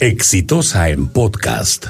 Exitosa en podcast.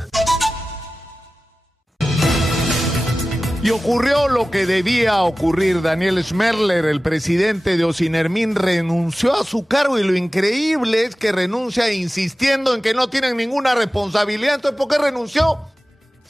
Y ocurrió lo que debía ocurrir. Daniel Schmerler, el presidente de Ocinermin, renunció a su cargo y lo increíble es que renuncia insistiendo en que no tienen ninguna responsabilidad. Entonces, ¿por qué renunció?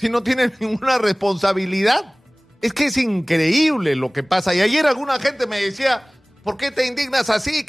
Si no tienen ninguna responsabilidad. Es que es increíble lo que pasa. Y ayer alguna gente me decía, ¿por qué te indignas así?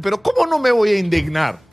Pero ¿cómo no me voy a indignar?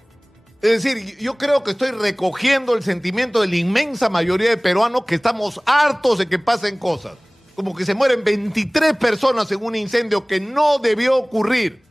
Es decir, yo creo que estoy recogiendo el sentimiento de la inmensa mayoría de peruanos que estamos hartos de que pasen cosas. Como que se mueren 23 personas en un incendio que no debió ocurrir.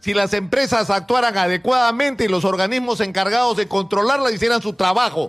Si las empresas actuaran adecuadamente y los organismos encargados de controlarla hicieran su trabajo.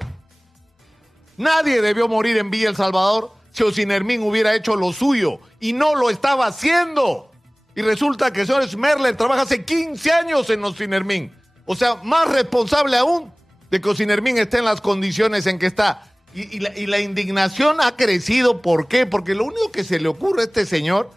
Nadie debió morir en Villa El Salvador si Ocinermín hubiera hecho lo suyo y no lo estaba haciendo. Y resulta que el señor Schmerler trabaja hace 15 años en Ocinermín o sea, más responsable aún de que Ocinermín esté en las condiciones en que está. Y, la, indignación ha crecido. ¿Por qué? Porque lo único que se le ocurre a este señor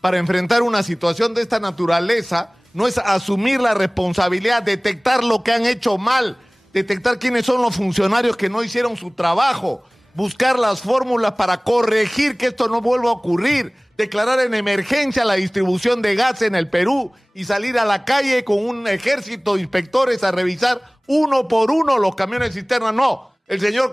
para enfrentar una situación de esta naturaleza no es asumir la responsabilidad, detectar lo que han hecho mal, detectar quiénes son los funcionarios que no hicieron su trabajo, buscar las fórmulas para corregir que esto no vuelva a ocurrir, declarar en emergencia la distribución de gas en el Perú y salir a la calle con un ejército de inspectores a revisar uno por uno los camiones cisternas. No, el señor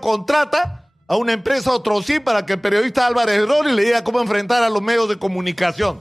contrata a una empresa otro sí para que el periodista Álvarez Rori le diga cómo enfrentar a los medios de comunicación.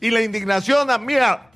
Y la indignación a mía,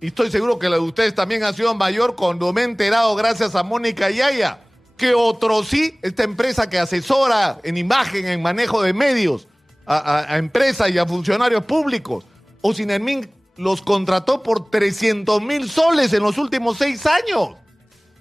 y estoy seguro que la de ustedes también ha sido mayor cuando me he enterado gracias a Mónica Yaya, que otro sí, esta empresa que asesora en imagen, en manejo de medios, a, empresas y a funcionarios públicos. O Sinermin los contrató por 300 mil soles en los últimos seis años.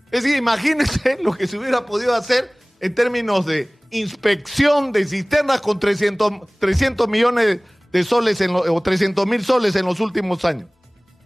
Es decir, imagínense lo que se hubiera podido hacer en términos de inspección de cisternas con 300, 300 millones de soles en o 300 mil soles en los últimos años.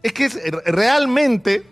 Es que realmente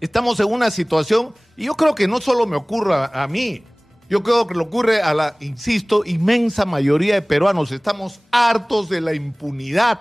estamos en una situación, y yo creo que no solo me ocurre a mí, yo creo que le ocurre a la, insisto, inmensa mayoría de peruanos. Estamos hartos de la impunidad.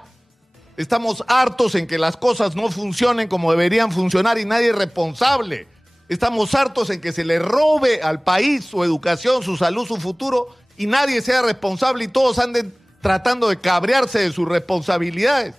Estamos hartos en que las cosas no funcionen como deberían funcionar y nadie es responsable. Estamos hartos en que se le robe al país su educación, su salud, su futuro y nadie sea responsable y todos anden tratando de cabrearse de sus responsabilidades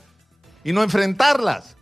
y no enfrentarlas.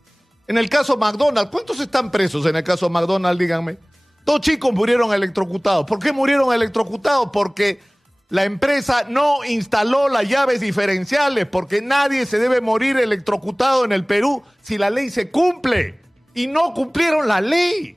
En el caso McDonald's, ¿cuántos están presos en el caso McDonald's? Díganme. Dos chicos murieron electrocutados. ¿Por qué murieron electrocutados? Porque la empresa no instaló las llaves diferenciales, porque nadie se debe morir electrocutado en el Perú si la ley se cumple. Y no cumplieron la ley.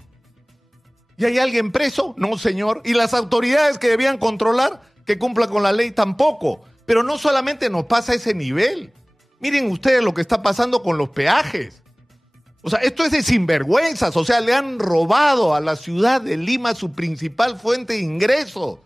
¿Y hay alguien preso? No, señor. ¿Y las autoridades que debían controlar que cumplan con la ley? Tampoco. Pero no solamente nos pasa ese nivel. Miren ustedes lo que está pasando con los peajes. O sea, esto es de sinvergüenzas. O sea, le han robado a la ciudad de Lima su principal fuente de ingreso.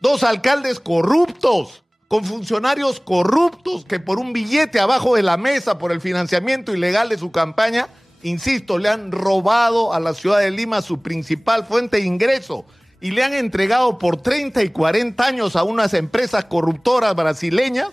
Dos alcaldes corruptos, con funcionarios corruptos que por un billete abajo de la mesa, por el financiamiento ilegal de su campaña, insisto, le han robado a la ciudad de Lima su principal fuente de ingreso y le han entregado por 30 y 40 años a unas empresas corruptoras brasileñas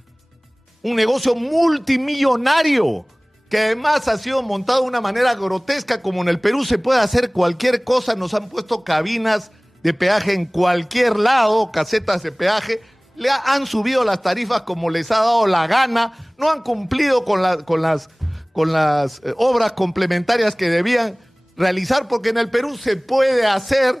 un negocio multimillonario que además ha sido montado de una manera grotesca, como en el Perú se puede hacer cualquier cosa, nos han puesto cabinas de peaje en cualquier lado, casetas de peaje, le han subido las tarifas como les ha dado la gana, no han cumplido con, con las, con las eh, obras complementarias que debían realizar, porque en el Perú se puede hacer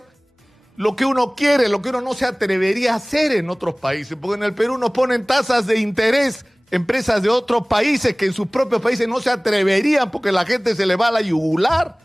lo que uno quiere, lo que uno no se atrevería a hacer en otros países, porque en el Perú nos ponen tasas de interés empresas de otros países que en sus propios países no se atreverían porque la gente se le va a la yugular.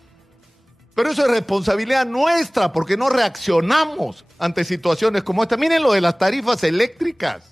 Pero eso es responsabilidad nuestra porque no reaccionamos ante situaciones como esta. Miren lo de las tarifas eléctricas.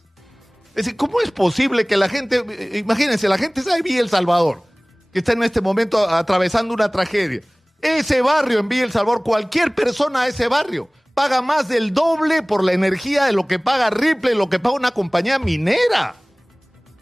Es decir, ¿cómo es posible que la gente, eh, imagínense, la gente sabe Villa El Salvador, que está en este momento atravesando una tragedia. Ese barrio en Villa El Salvador, cualquier persona de ese barrio, paga más del doble por la energía de lo que paga Ripley, lo que paga una compañía minera.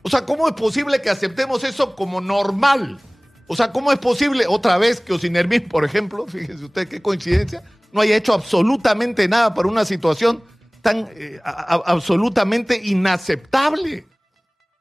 O sea, ¿cómo es posible que aceptemos eso como normal? O sea, ¿cómo es posible otra vez que Osinermin, por ejemplo, fíjense usted qué coincidencia, no haya hecho absolutamente nada para una situación tan eh, absolutamente inaceptable?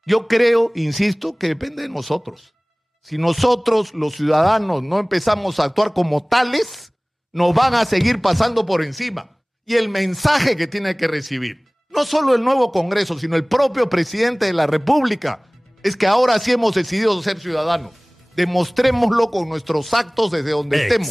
Yo creo, insisto, que depende de nosotros. Si nosotros, los ciudadanos, no empezamos a actuar como tales, nos van a seguir pasando por encima. Y el mensaje que tiene que recibir, no solo el nuevo Congreso, sino el propio presidente de la República, es que ahora sí hemos decidido ser ciudadanos. Demostrémoslo con nuestros actos desde donde estemos.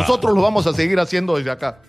Nosotros lo vamos a seguir haciendo desde acá.